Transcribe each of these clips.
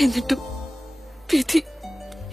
എന്നിട്ടും വിധി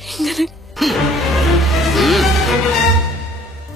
ഇങ്ങനെ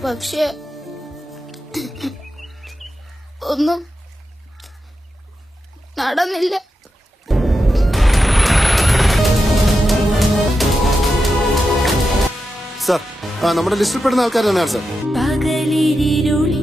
പക്ഷേ ഒന്നും നടന്നില്ല. സാർ ആ, നമ്മുടെ ലിസ്റ്റിൽ പെടുന്ന ആൾക്കാർ തന്നെയാണ് സാർ? പകലിരുളി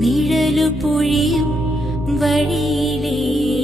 നിഴലു പൊഴിയും വഴിയിലേകയാ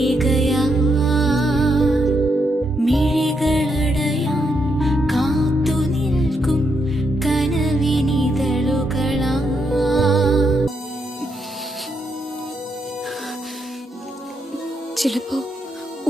ചിലപ്പോ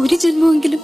ഒരു ജന്മമെങ്കിലും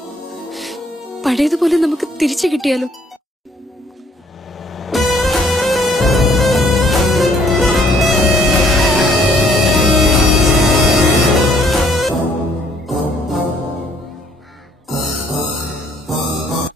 പഴയതുപോലെ നമുക്ക് തിരിച്ചു കിട്ടിയാലോ?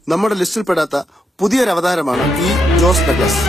നമ്മുടെ ലിസ്റ്റിൽ പെടാത്ത പുതിയൊരു അവതാരമാണ് ഈ ജോസ് ഡഗ്ലസ്.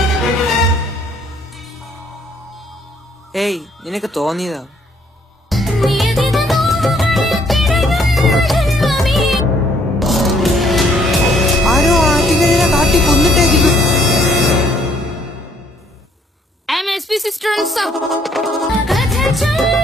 ഏയ് നിനക്ക് തോന്നിയതാ. sister and son.